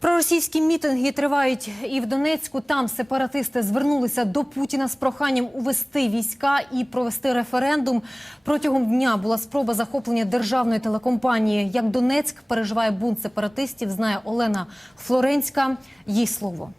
Проросійські мітинги тривають і в Донецьку. Там сепаратисти звернулися до Путіна з проханням увести війська і провести референдум. Протягом дня була спроба захоплення державної телекомпанії. Як Донецьк переживає бунт сепаратистів, знає Олена Флоренська. Їй слово.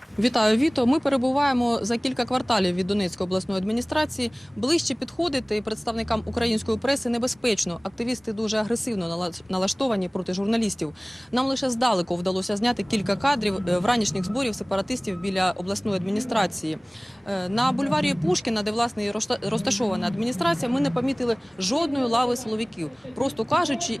Вітаю, Віто. Ми перебуваємо за кілька кварталів від Донецької обласної адміністрації. Ближче підходити представникам української преси небезпечно. Активісти дуже агресивно нала- налаштовані проти журналістів. Нам лише здалеку вдалося зняти кілька кадрів е, вранішніх зборів сепаратистів біля обласної адміністрації. Е, На бульварі Пушкіна, де власне розташована адміністрація, ми не помітили жодної лави силовиків. Просто кажучи,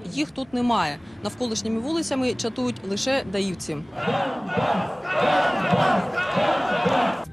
їх тут немає. Навколишніми вулицями чатують лише даївці.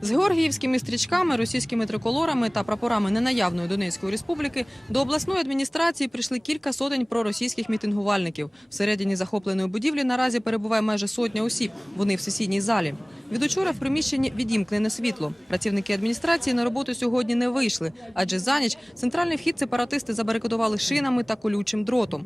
З георгіївськими стрічками, російськими триколорами та прапорами ненаявної Донецької республіки до обласної адміністрації прийшли кілька сотень проросійських мітингувальників. Всередині захопленої будівлі наразі перебуває майже сотня осіб. Вони в сесійній залі. Від учора в приміщенні відімкнене світло. Працівники адміністрації на роботу сьогодні не вийшли, адже за ніч центральний вхід сепаратисти забарикадували шинами та колючим дротом.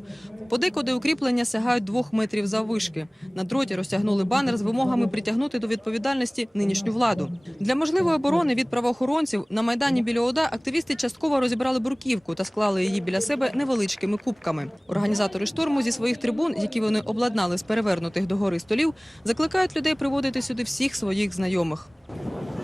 Подекуди укріплення сягають двох метрів заввишки. На дроті розтягнули банер з вимогами притягнути до відповідальності нинішню владу. Для можливої оборони від правоохоронців на майдані біля ОДА активісти частково розібрали бруківку та склали її біля себе невеличкими кубками. Організатори штурму зі своїх трибун, які вони обладнали з перевернутих догори столів, закликають людей приводити сюди всіх своїх знайомих.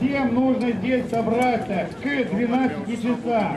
Всем нужно здесь собраться к 12 часам.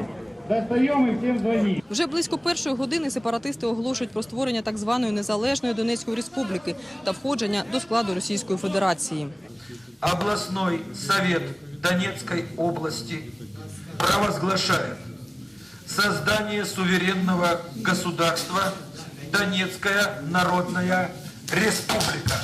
Вже близько першої години сепаратисти оголошують про створення так званої незалежної Донецької республіки та входження до складу Російської Федерації. областной совет Донецкой области провозглашает создание суверенного государства Донецкая Народная Республика.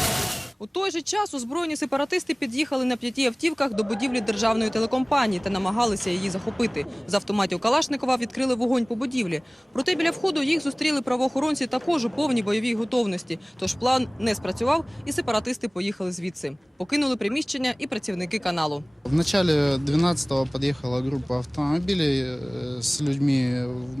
У той же час озброєні сепаратисти під'їхали на п'яти автівках до будівлі державної телекомпанії та намагалися її захопити. З автоматів Калашникова відкрили вогонь по будівлі. Проте біля входу їх зустріли правоохоронці також у повній бойовій готовності. Тож план не спрацював, і сепаратисти поїхали звідси. Покинули приміщення і працівники каналу. В начале 12-го подъехала группа автомобилей э, с людьми в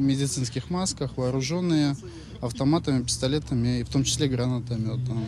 медицинских масках, вооруженные Автоматами, пистолетами, и в том числе гранатометом.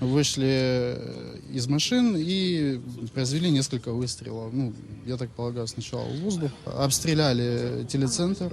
Вышли э, из машин и произвели несколько выстрелов. Ну, я так полагаю, сначала в воздух. Обстреляли телецентр,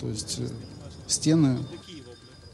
то есть э, стены.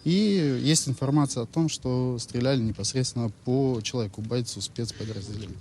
И есть информация о том, что стреляли непосредственно по человеку, бойцу спецподразделения.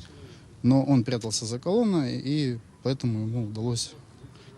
Но он прятался за колонной, и поэтому ему удалось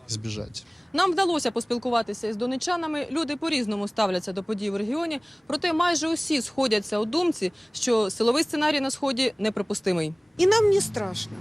избежать. Нам вдалося поспілкуватися із донечанами. Люди по-різному ставляться до подій в регіоні. Проте майже усі сходяться у думці, що силовий сценарій на сході неприпустимий. І нам не страшно.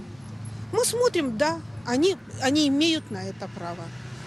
Ми смотрим, да, вони, они имеют на це право.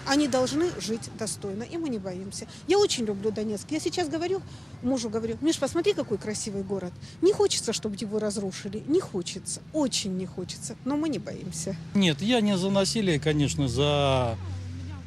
Они должны жить достойно, и мы не боимся. Я очень люблю Донецк. Я сейчас говорю, мужу говорю, Миш, посмотри, какой красивый город. Не хочется, чтобы его разрушили. Не хочется, очень не хочется, но мы не боимся. Нет, я не за насилие, конечно, за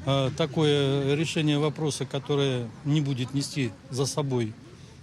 э, такое решение вопроса, которое не будет нести за собой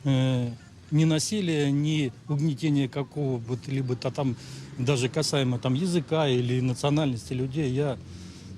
э, ни насилие, ни угнетение какого бы то либо то там даже касаемо там языка или национальности людей. Я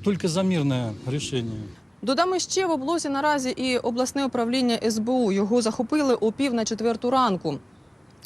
только за мирное решение. Додамо ще в облозі наразі і обласне управління СБУ. Його захопили о пів на четверту ранку.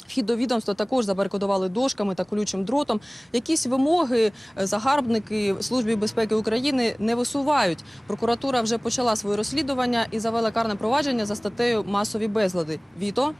Вхід до відомства також забарикадували дошками та колючим дротом. Якісь вимоги е, загарбники Службі безпеки України не висувають. Прокуратура вже почала своє розслідування і завела карне провадження за статтею масові безлади. Віто.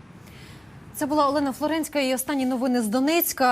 Це була Олена Флоренська і останні новини з Донецька.